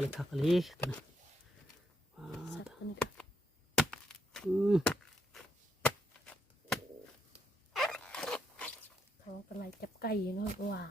เลยคักเลยตัวนั้นอ่าสัตว์ตัวนี้ก็อืมเขาเป็นไรจับไก่เนาะว่า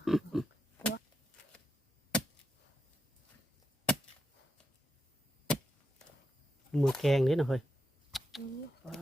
มือแกงนี่นะเฮ้ยอ่า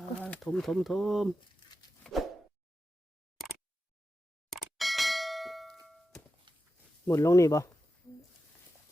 ทมทมทมหมดลงนี่บ่ค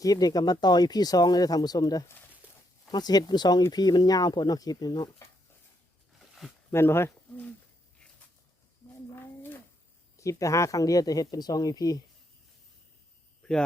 ลิปนี่ก็มาต่ออีพีสองเลยเด้อท่านผู้ชมเด้อเขาสิเฮ็ดเป็นสองอีพีมันยาวโพดเนาะคลิปนี่เนาะแม่นบ่เฮ้ยแม่นไว้คลิปไปหาครั้งเดียวแต่เฮ็ดเป็นสองอีพีเพื่อ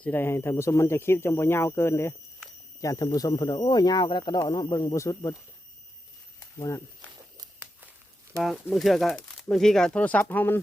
สิได้ให้ท่านผู้ชมมันจะคลิปจังบ่ยาวเกินเด้จานท่านผู้ชมเพิ่นว่าโอ้ยยาวกระดกกระดอกเนาะเบิ่งบ่สุดบ่บ่นั่นบางบางเทื่อก็บางทีก็โทรศัพท์เฮามัน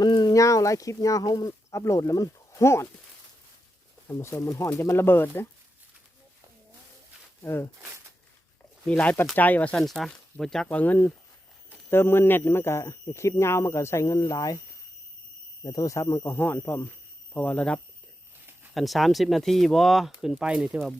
มันยาวหลายคลิปยาวเฮามันอัปโหลดแล้วมันฮ้อน ท่านผู้ชมมันฮ้อนจะมันระเบิดเด้เออ มีหลายปัจจัยว่าซั่นซะบ่จักว่าเงิน เติมเงินเน็ตนี่มันก็คลิปยาวมันก็ใส่เงินหลายแต่โทรศัพท์มันก็ห้อนพร้อมเพราะว่าระดับกันสามสิบนาทีบ่ขึ้นไปนี่ที่ว่า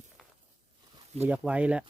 บุยากไว้แล้ว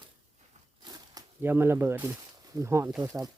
เดี๋ยวมันระเบิดมันห้อนโทรศัพท์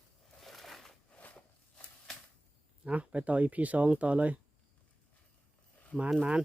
นะไปต่ออีพีสองต่อเลย มานมาน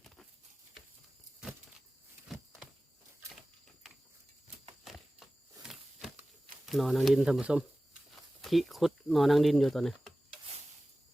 นอนนางดินท่านผู้ชมที่คุดนอนนังดินอยู่ตอนนี้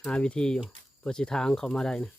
หาวิธีอยู่เพื่อสิทางเขามาได้นะ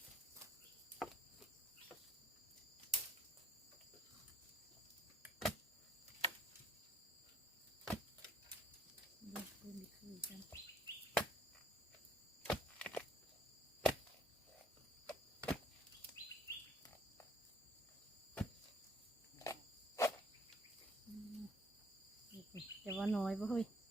แต่ว่าน้อยบ่เฮ้ย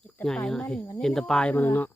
เห็นแต่ใหญ่ปลายเนาะมันเห็นมันเห็นแตะปลายมันเนาะ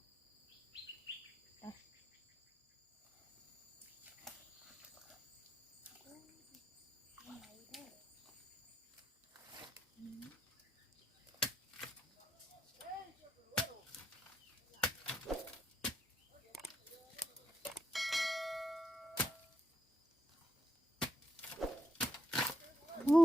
โอ้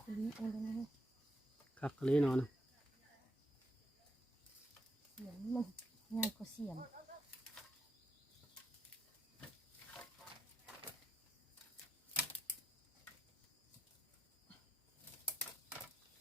คุณเอาเลยนะ คักเลยเนอนเสียงมันง่ายกว่าเสียง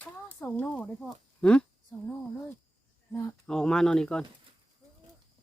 อ้าสองโน่ได้พ่อหืมสองโน่เลยนะเอาออกมานอนนี่ก่อน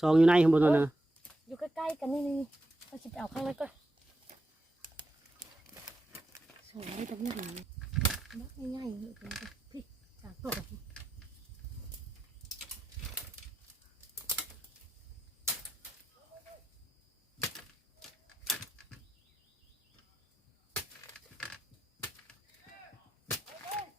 ซองอยู่ในข้างบนนั่นนะอยู่ใกล้ๆกันนี่นี่ก็จะเอาข้างในก็สองได้ตั้งหนึ่งนักง่ายๆเลยเป็นพริกสามตัว โอ้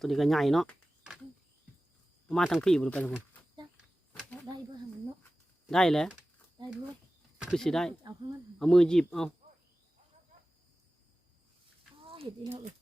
ตัวนี้ก็ใหญ่เนาะเอามาทางพี่บุญไปทางผมได้ด้วยทางนั้นเนาะได้แล้วได้ด้วย คือสิได้ เอาข้างนั้นเอามือหยิบเอาอ๋อเห็นดีแล้วเลย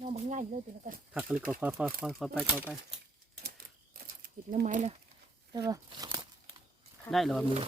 น้องบางง่ายเลยตัวนั้นก็คักเลยก็ค่อยค่อยค่อยค่อยไปค่อยไป เห็นน้ำไม้แล้วได้ปะได้แล้วว่ามือ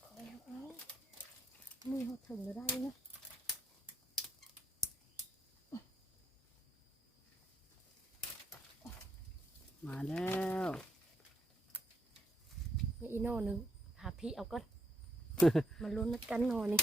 ขอให้เอามือเขาถึงจะได้นะมาแล้วนี่ อีโน่หนึ่งหาพี่เอาก่อน มันลุ้นกันนอนนี่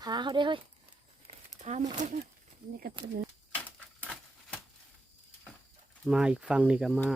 พาเขาได้เฮ้ยพามาเฮ้ยนี่กระตุ้นมาอีกฝั่งนี่ก็มา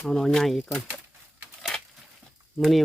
เอาหนอใหญ่อีกก่อนมื้อนี้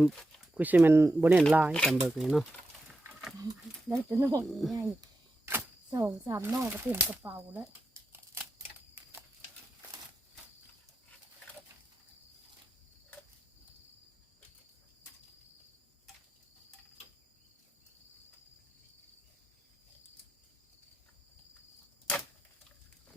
กูสิแมันบ่เน้นหลายกันเบิกนี่เนาะได้จะโน่นง่ายสองสามนอกก็เต็มกระเป๋าแล้ว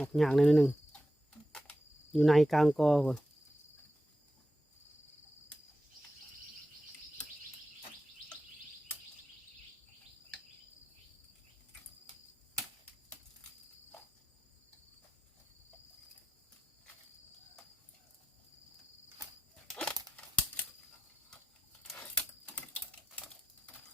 ออกยากหนิดนึงอยู่ในกลางกอคน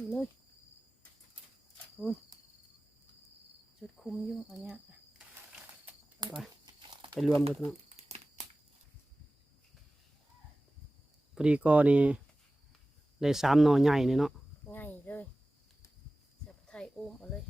ซื่อเลยคุณชุดคุมอยู่เอาเนี้ยค่ะไปรวมกันเนาะพอดีก็นี่ได้สามหนอใหญ่นี่เนาะง่ายเลยจับไทยอุ้มเอาเลย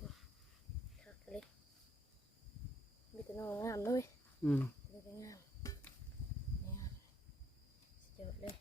คักเลยมีแต่นองงามเลย อืมมีแต่งามเนี่ยสุดยอดเลย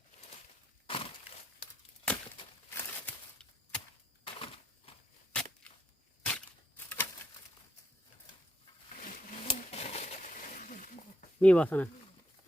มีบ่สนะ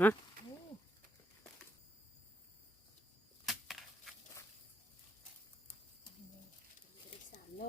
ฮะสามโล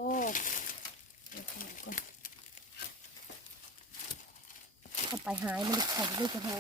เดี๋ยวก่อนเข้าไปหายมันได้ของด้วยจะพอ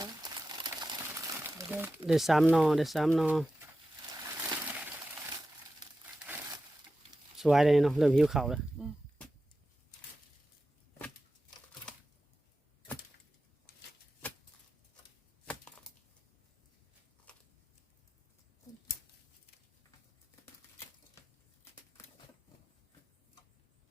เดี๋ยวเดี๋ยวได้สามหนอได้สามหนอสวยเลยเนาะเริ่มหิวเข่าวแล้ว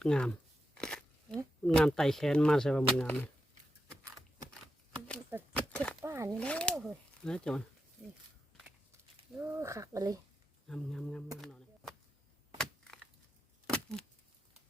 ดงามงามไต่แขนมาใช่ป่ะหมดงามเลยก็เก็บป่านนี่แล้วเฮ้ยนะจ๊ะเออคักไปเลยงามงามงามงามหน่อย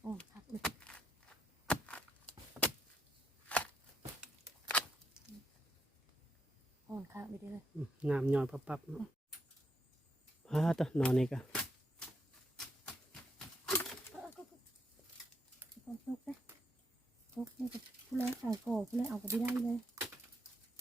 โอ้คักเลยอ่อนคักไปเลยอืมงามย้อนปั๊บปั๊บเนาะพาตะนอนนี่กะ ตอนตกไปต กนี่ก็ผู้แรกเอาก่อผู้แรกเอาก็ได้เลย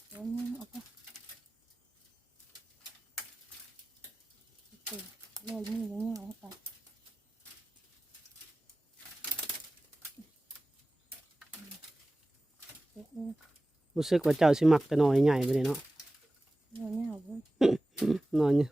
เดี๋ยวนี้เอาก็โอเคเลยมือเงี้ยเข้าไปเด็กนี่รู้สึกว่าเจ้าสิมักแต่นอนใหญ่ไปเลยเนาะเงี้ยเงี้ยเว้ยนอนเนี่ย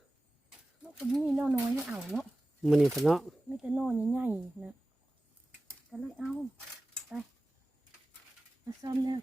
มันก็มีน้อยน้อยให้เอาเนาะมันนี่พะเนาะ มีแต่น้อยใหญ่ๆนะก็เลยเอาไปมาซ่อมแล้ว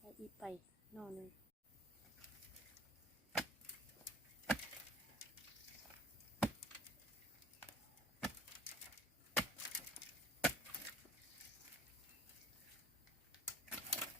ไป อีกไปนอนหนึง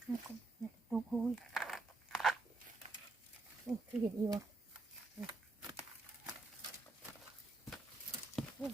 นี่ก็นี่ก็ตกโอ้ยนี่คือเห็นอีวะนี่นี่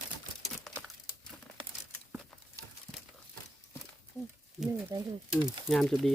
นี่เหนื่อยไปเลยอืมงามจุดดี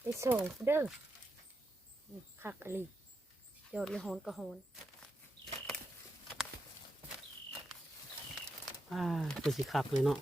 ไปส่งเด้อนี่คักอะไรยอดเลยหอนก็หอนอ่าเป็นสิคักเลยเนาะ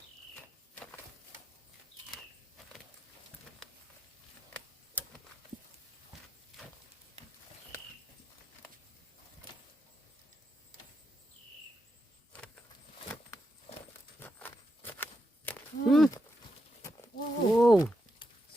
อืมโอ้โอ้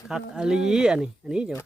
คักอลีอันนี้ อันนี้เดี๋ยว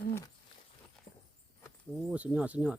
อืมโอ้สุดยอดสุดยอด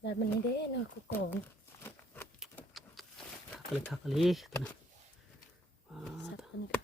ได้มันนี่เด้เนาะกูกองกะลิคักกะลิตัวนั้นสัตว์ตัวนี้ก็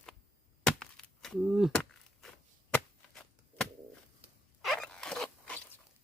อืม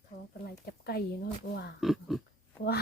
ท้องปลาไหลจับไก่เน้อยว้าว้า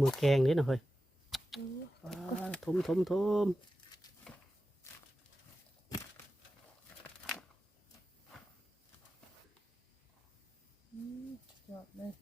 มือแกงนิดหน่อยอืมว้าทมทมทมอืมยอดเลย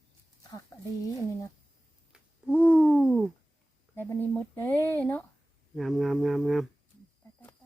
คักอะดีอันนี้นะอู้ได้บันนี้หมดเด้เนาะ งามงามงามงาม ไปไปไป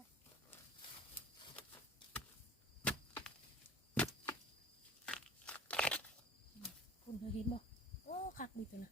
คุณเคยเห็นบ่โอ้คักดีจังนะ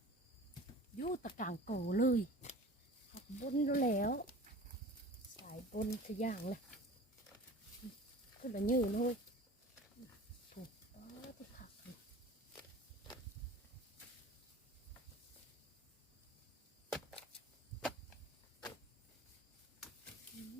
อยู่ตะกลางโกเลยคักบนแล้วแล้ว นทุกอย่างเลยขึ้นละยืนเลยถูกเออที่คักเลยอืม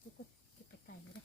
เก็บไปเก็บไปไกลเลยเด้อ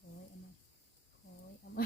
โอยเอามาโอยเอามา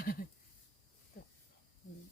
ตึกอืม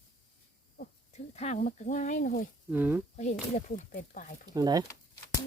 โอ้ถือ ทางมันก็ง่ายนะเฮ้ยอืมเขาเห็นอีละพุ่นเป็นปลายพุ่นทางไหน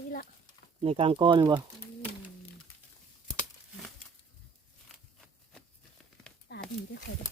นี่ละในกลางก้อนนี่บ่อืมตาดีได้อเคยได้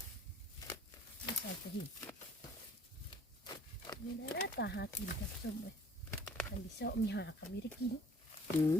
ไม่ใส่จะเห็นนี่ได้แล้วตาหากินกับส้มเลยมันมีเสาะมีหากับมีได้กินอืม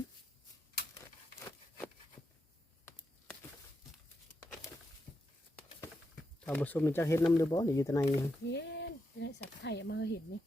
เอาผสมมันจะเฮ็ดน้ำเดือบ่นี่อยู่แต่ในนี่เย็นจะได้สัตว์ไทยเอามาเห็นนี่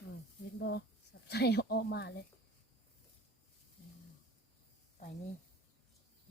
อืมเห็นบอสัตว์ไทยเอาออกมาเลยอืมไปนี่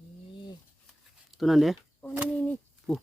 นี่ตัวนั้นเด้โอ้นี่นี่นี่ปุ๊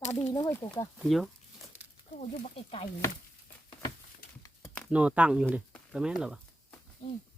ตาดีนะเว้ยตัวกะเยอะเขาอยู่บักไก่ๆนี่นอตั้งอยู่เด้ก็แม่นแล้วบ่อืมเมาชิจามีเนาะนี่มี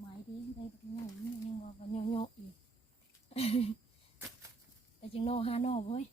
ไม้ดีได้แบบนี้นี่ยังว่ากันเนาะอีกแต่จังโนห้าโนเว้ย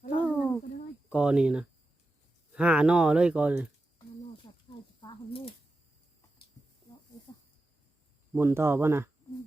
มาลองกันเลยกอนี่นะห้านอเลยกอนี่ห้าโนสับไข่ฟ้าหันลูกเลาะไปซะหมุนต่อบ่น่ะอืม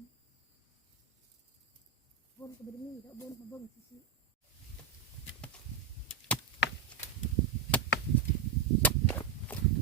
บนก็บ่ได้มีแล้วบนมาเบิ่งซื่อ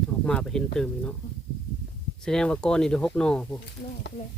ออก มาไปเห็นตื่มอีกเนาะแสดงว่ากอนี่ได้หกนอพวกๆโลกเลย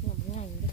โอ้ยง่ายเลย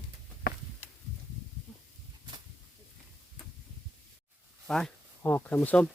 ไปหอกท่านผู้ชม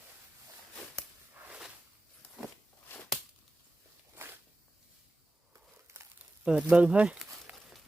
เปิดเบิ่งเฮ้ย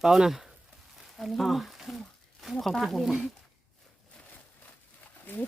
เปล่านะตอนนี้อ้าวให้มาความปะคิดผมเลยนี่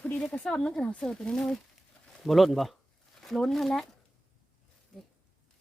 พอดีได้กระสอบนั่งขนาดเสิร์ฟตัวนี้เลยบ่ล่นบ่ล้นนั่นแหละ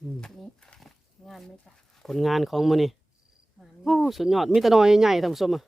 อืมทีนี้งานไม่จ้ะผลงานของมื้อนี้งานโอ้สุดยอดมีแต่น้อยใหญ่ๆท่านผู้ชมอะ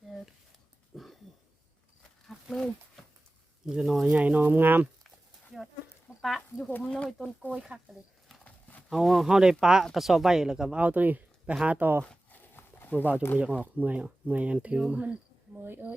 เจอหักเลยมีแต่น้อยใหญ่น้อยงามยอดมาปะอยู่ผมเลยต้นโกยคักเลยเอาเฮาได้ปะกระสอบไว้แล้วก็เอาตัวนี้ไปหาต่อบ่เว้าจนบ่อยากออกเมื่อยอะเมื่อยอันถือโยมามันเมยเอ้ย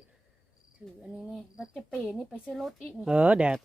ถืออันนี้นี่บัดจะเปนี่ไปซื้อรถอีกนี่เออแดด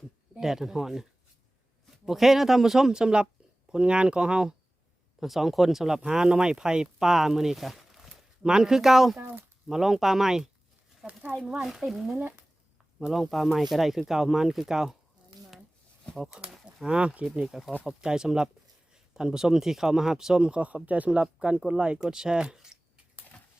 แดดร้อนๆโอเคนะท่านผู้ชมสำหรับผลงานของเฮาทั้งสองคนสำหรับหาหน่อไม้ไผ่ป่ามื้อนี้ก็มันคือเก่ามาลองปลาใหม่กับไทยเมื่อวานติ่นนั่นแหละมาลองปลาใหม่ก็ได้คือเก่ามันคือเก่ามันมันขอมันจ้ะอ่าคลิปนี้ก็ขอขอบใจสำหรับท่านผู้ชมที่เข้ามาหับชมขอขอบใจสำหรับการกดไลค์กดแชร์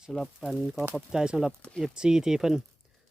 สำหรับกันขอขอบใจสำหรับ FC ที่เพิ่น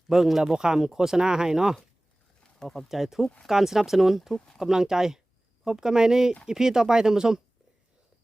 เบิ่งแล้วบ่คำโฆษณาให้เนาะขอขอบใจทุกการสนับสนุนทุกกำลังใจ พบกันใหม่ในอีพีต่อไปท่านผู้ชม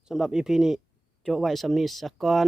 สำหรับอีพีนี้โจไว้สำนีสักก่อน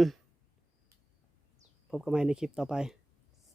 พบกันใหม่ในคลิปต่อไป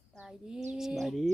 สบายดีสบายดี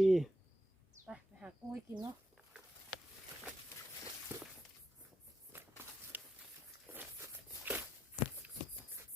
ไปไปหากุ้ยกินเนาะ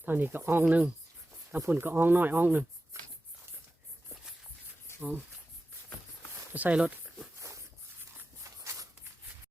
ทางนี้ก็อ่องหนึ่งทางพุ่นก็อ่องน้อยอ่องหนึ่งอ๋อจะ ใส่รถ